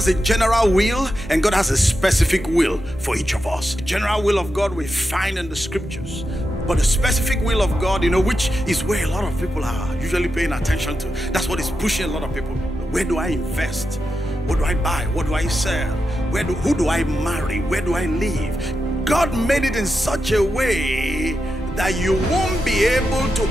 has a general will and God has a specific will for each of us. The general will of God we find in the scriptures. But the specific will of God, you know, which is where a lot of people are usually paying attention to. That's what is pushing a lot of people. Where do I invest? What do I buy? What do I sell? Where do, who do I marry? Where do I live? God made it in such a way that you won't be able to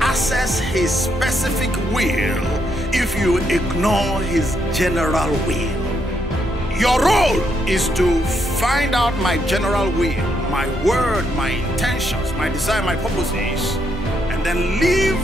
access His specific will if you ignore His general will. Your role is to find out my general will, my word, my intentions, my desire, my purposes, and then leave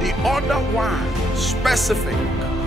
the other one specific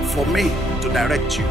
for me to direct you.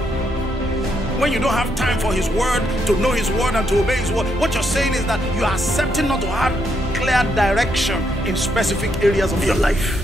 When you don't have time for His word, to know His word, and to obey His word, what you're saying is that you are accepting not to have clear direction in specific areas of your life.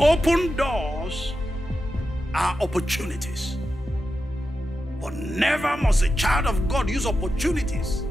Open doors are opportunities. But never must a child of God use opportunities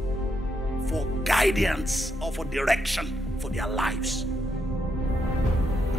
for guidance or for direction for their lives.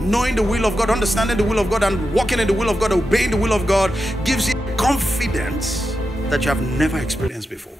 Knowing the will of God, understanding the will of God, and walking in the will of God, obeying the will of God gives you confidence that you have never experienced before.